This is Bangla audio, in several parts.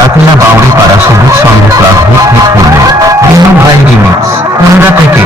দাতিনা বাউরি পাড়া সবুজ সঙ্গে ক্লাব হিট হিট করলে ভিন্ন ভাই রিমিক্স কোনটা থেকে।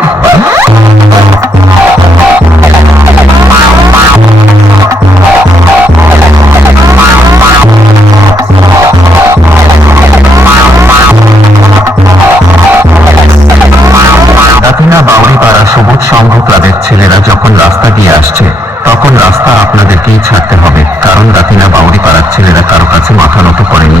পাড়া সবুজ সংঘ ক্লাবের ছেলেরা যখন রাস্তা দিয়ে আসছে, তখন রাস্তা আপনাদেরকেই ছাড়তে হবে, কারণ দাতিনা বাউরি পাড়ার ছেলেরা কারও কাছে মাথা নত করেনি।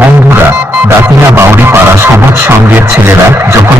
বন্ধুরা দাতিনা বাউরি পাড়া সবুজ সঙ্গের ছেলেরা যখন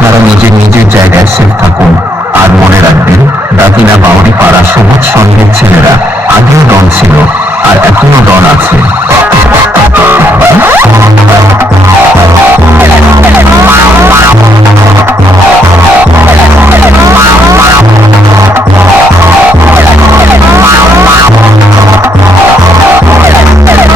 আপনারা নিজের নিজের জায়গায় সেফ থাকুন। আর মনে রাখবেন দাগিনা বাউরি পাড়া সবুজ সংগীত ছেলেরা আগেও দল ছিল, আর এখনও দল আছে।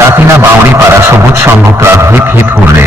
দাতিনা বাউরি পাড়া Sabuj Sangha club hit hit হুড়লে